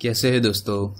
कैसे है दोस्तों?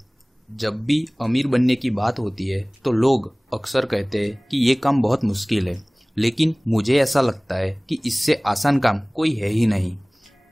जब भी अमीर बनने की बात होती है तो लोग अक्सर कहते हैं कि ये काम बहुत मुश्किल है। लेकिन मुझे ऐसा लगता है कि इससे आसान काम कोई है ही नहीं।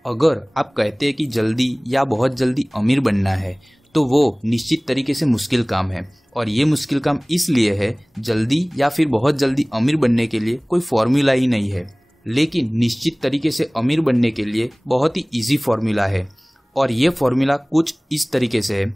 अगर आप कहते हैं कि जल्दी या बहुत जल्दी अमीर बनना है तो वो निश्चित तरीके से मुश्किल काम है। और ये मुश्किल काम इसलिए है, जल्दी या फिर बहुत जल्दी अमीर बनने के लिए कोई फॉर्मूला ही नहीं है। लेकिन निश्चित तरीके से अमीर बनने के लिए बहुत ही इजी फॉर्मूला है। और ये फॉर्मूला कुछ इस तरीके से है।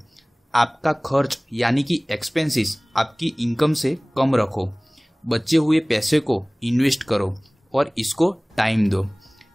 आपका खर्च यानी कि एक्सपेंसेस आपकी इनकम से कम रखो। बचे हुए पैसे को इन्वेस्ट करो और इसको टाइम दो।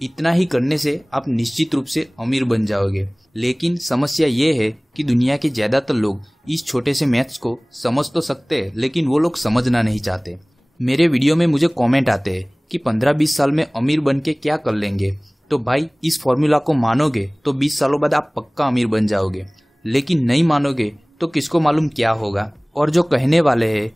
इतना ही करने से आप निश्चित रूप से अमीर बन जाओगे। लेकिन समस्या ये है कि दुनिया के ज़्यादातर लोग इस छोटे से मैथ्स को समझ तो सकते हैं, लेकिन वो लोग समझना नहीं चाहते। मेरे वीडियो में मुझे कमेंट आते हैं कि 15-20 साल में अमीर बन के क्या कर लेंगे? तो भाई, इस फॉर्मूला को मानोगे तो 20 सालों बाद आप पक्का अमीर बन जाओगे। लेकिन नहीं मानोगे तो किसको मालूम क्या होगा? और जो कहने वाले हैं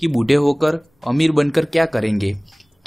कि बूढ़े होकर अमीर बनकर क्या करेंगे?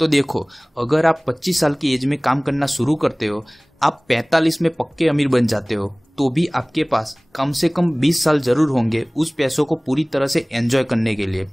तो देखो, अगर आप 25 साल की एज में काम करना शुरू करते हो, आप 45 में पक्के अमीर बन जाते हो तो भी आपके पास कम से कम 20 साल ज़रूर होंगे उस पैसों को पूरी तरह से एंजॉय करने के लिए।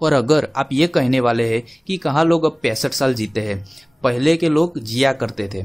और अगर आप ये कहने वाले हैं कि कहाँ लोग अब पैंसठ साल जीते हैं, पहले के लोग जिया करते थे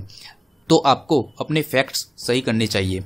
तो आपको अपने फैक्ट्स सही करने चाहिए।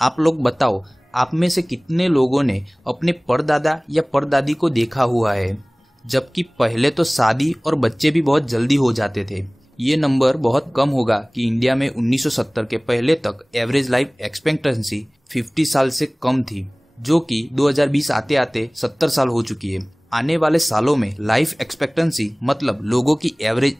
आप लोग बताओ, आप में से कितने लोगों ने अपने परदादा या परदादी को देखा हुआ है? जबकि पहले तो शादी और बच्चे भी बहुत जल्दी हो जाते थे। ये नंबर बहुत कम होगा कि इंडिया में 1970 के पहले तक एवरेज लाइफ एक्सपेक्टेंसी 50 साल से कम थी, जो कि 2020 आते आते 70 साल हो चुकी है। आने वाले सालों में लाइफ एक्सपेक्टेंसी मतलब लोगों की एवरेज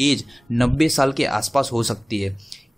एज 90 साल के आसपास हो सकती है।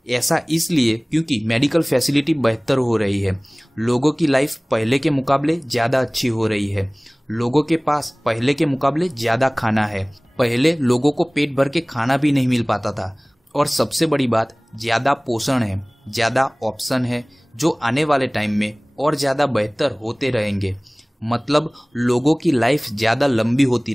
ऐसा इसलिए क्योंकि मेडिकल फैसिलिटी बेहतर हो रही है। लोगों की लाइफ पहले के मुकाबले ज़्यादा अच्छी हो रही है। लोगों के पास पहले के मुकाबले ज़्यादा खाना है। पहले लोगों को पेट भर के खाना भी नहीं मिल पाता था। और सबसे बड़ी बात, ज़्यादा पोषण है, ज़्यादा ऑप्शन है, जो आने वाले टाइम में और ज़्यादा बेहतर होते रहेंगे। मतलब लोगों की लाइफ ज़्यादा लंबी होती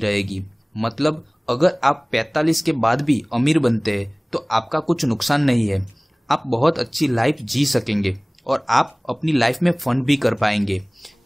रहेगी। मतलब अगर आप 45 के बाद भी अमीर बनते हैं तो आपका कुछ नुकसान नहीं है। आप बहुत अच्छी लाइफ जी सकेंगे और आप अपनी लाइफ में फंड भी कर पाएँगे।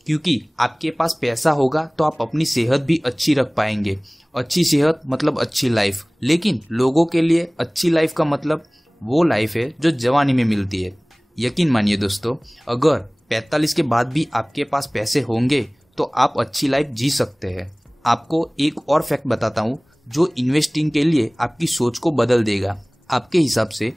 क्योंकि आपके पास पैसा होगा तो आप अपनी सेहत भी अच्छी रख पाएँगे। अच्छी सेहत मतलब अच्छी लाइफ लेकिन लोगों के लिए अच्छी लाइफ का मतलब वो लाइफ है जो जवानी में मिलती है। यकीन मानिए दोस्तों, अगर 45 के बाद भी आपके पास पैसे होंगे तो आप अच्छी लाइफ जी सकते हैं। आपको एक और फैक्ट बताता हूँ, जो इन्वेस्टिंग के लिए आपकी सोच को बदल देगा। आपके हिसाब से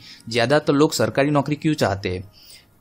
ज़्यादातर लोग सरकारी नौकरी क्यों चाहते हैं?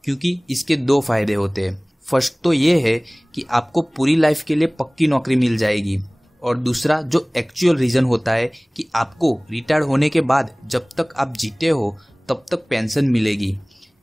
क्योंकि इसके दो फ़ायदे होते हैं। फ़र्स्ट तो ये है कि आपको पूरी लाइफ के लिए पक्की नौकरी मिल जाएगी। और दूसरा, जो एक्चुअल रीज़न होता है कि आपको रिटायर होने के बाद जब तक आप जीते हो, तब तक पेंशन मिलेगी।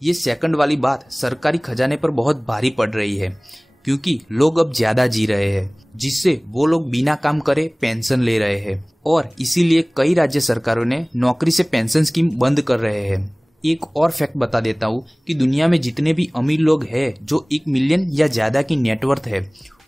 ये सेकंड वाली बात सरकारी खजाने पर बहुत भारी पड़ रही है। क्योंकि लोग अब ज़्यादा जी रहे हैं, जिससे वो लोग बिना काम करे पेंशन ले रहे हैं। और इसीलिए कई राज्य सरकारों ने नौकरी से पेंशन स्कीम बंद कर रहे हैं। एक और फैक्ट बता देता हूँ कि दुनिया में जितने भी अमीर लोग हैं, जो एक मिलियन या ज़्यादा की नेटवर्थ है,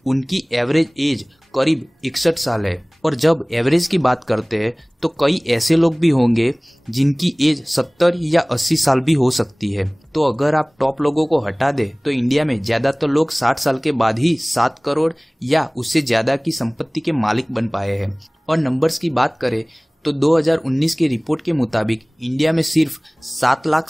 उनकी एवरेज एज करीब इकसठ साल है। और जब एवरेज की बात करते हैं तो कई ऐसे लोग भी होंगे जिनकी एज 70 या 80 साल भी हो सकती है। तो अगर आप टॉप लोगों को हटा दे तो इंडिया में ज़्यादातर लोग 60 साल के बाद ही 7 करोड़ या उससे ज़्यादा की संपत्ति के मालिक बन पाए हैं। और नंबर्स की बात करें तो 2019 की रिपोर्ट के मुताबिक इंडिया में सिर्फ़ सात लाख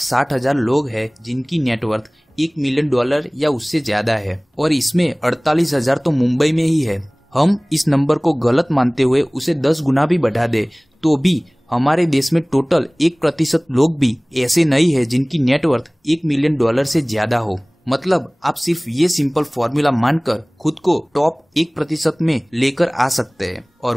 साठ हज़ार लोग हैं जिनकी नेटवर्थ एक मिलियन डॉलर या उससे ज़्यादा है। और इसमें अड़तालीस हज़ार तो मुंबई में ही है। हम इस नंबर को गलत मानते हुए उसे दस गुना भी बढ़ा दे तो भी हमारे देश में टोटल एक प्रतिशत लोग भी ऐसे नहीं है जिनकी नेटवर्थ एक मिलियन डॉलर से ज़्यादा हो। मतलब आप सिर्फ़ ये सिंपल फॉर्मूला मानकर खुद को टॉप एक प्रतिशत में लेकर आ सकते हैं। और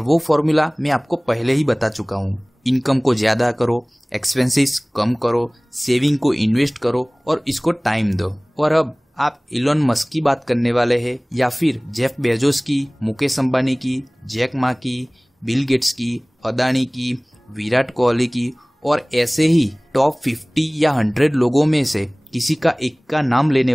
वो फॉर्मूला मैं आपको पहले ही बता चुका हूँ। इनकम को ज़्यादा करो एक्सपेंसेस कम करो सेविंग को इन्वेस्ट करो और इसको टाइम दो। और अब आप इलोन मस्क की बात करने वाले हैं, या फिर जेफ बेजोस की, मुकेश अंबानी की जैक मा की बिल गेट्स की, अदानी की, विराट कोहली की, और ऐसे ही टॉप 50 या 100 लोगों में से किसी का एक का नाम लेने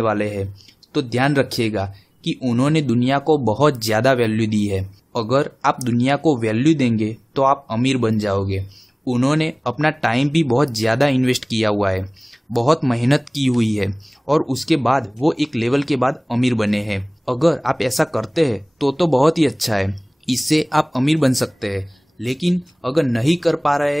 वाले हैं। तो ध्यान रखिएगा कि उन्होंने दुनिया को बहुत ज़्यादा वैल्यू दी है। अगर आप दुनिया को वैल्यू देंगे तो आप अमीर बन जाओगे। उन्होंने अपना टाइम भी बहुत ज़्यादा इन्वेस्ट किया हुआ है, बहुत मेहनत की हुई है और उसके बाद वो एक लेवल के बाद अमीर बने हैं। अगर आप ऐसा करते हैं तो तो बहुत ही अच्छा है। इससे आप अमीर बन सकते हैं। लेकिन अगर नहीं कर पा रहे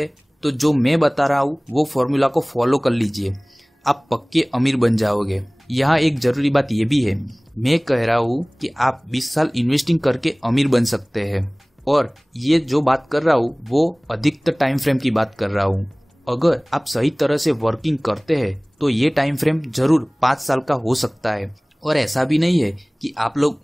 हैं तो जो मैं बता रहा हूँ, वो फॉर्मूला को फॉलो कर लीजिए। आप पक्के अमीर बन जाओगे। यहाँ एक ज़रूरी बात यह भी है। मैं कह रहा हूँ कि आप 20 साल इन्वेस्टिंग करके अमीर बन सकते हैं। और ये जो बात कर रहा हूँ, वो अधिकतर टाइम फ्रेम की बात कर रहा हूँ। अगर आप सही तरह से वर्किंग करते हैं तो ये टाइम फ्रेम ज़रूर पाँच साल का हो सकता है। और ऐसा भी नहीं है कि आप लोग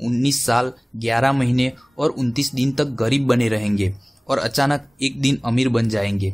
19 साल 11 महीने और 29 दिन तक गरीब बने रहेंगे और अचानक एक दिन अमीर बन जाएँगे।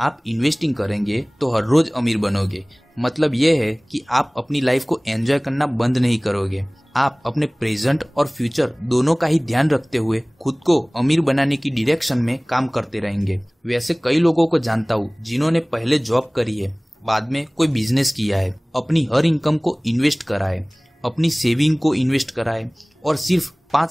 आप इन्वेस्टिंग करेंगे तो हर रोज अमीर बनोगे। मतलब यह है कि आप अपनी लाइफ को एंजॉय करना बंद नहीं करोगे। आप अपने प्रेजेंट और फ्यूचर दोनों का ही ध्यान रखते हुए खुद को अमीर बनाने की डिरेक्शन में काम करते रहेंगे। वैसे कई लोगों को जानता हूँ जिन्होंने पहले जॉब करी है, बाद में कोई बिज़नेस किया है, अपनी हर इनकम को इन्वेस्ट करा है अपनी सेविंग को इन्वेस्ट करा है और सिर्फ़ पाँच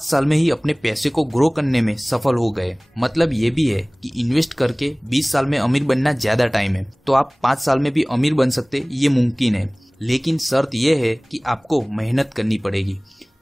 साल में ही अपने पैसे को ग्रो करने में सफल हो गए। मतलब ये भी है कि इन्वेस्ट करके बीस साल में अमीर बनना ज़्यादा टाइम है। तो आप पाँच साल में भी अमीर बन सकते, ये मुमकिन है। लेकिन शर्त यह है कि आपको मेहनत करनी पड़ेगी।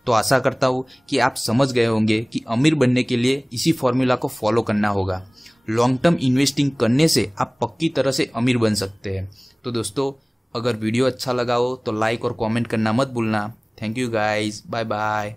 तो आशा करता हूँ कि आप समझ गए होंगे कि अमीर बनने के लिए इसी फॉर्मूला को फॉलो करना होगा। लॉन्ग टर्म इन्वेस्टिंग करने से आप पक्की तरह से अमीर बन सकते हैं। तो दोस्तों, अगर वीडियो अच्छा लगा हो तो लाइक और कमेंट करना मत भूलना। Thank you guys bye bye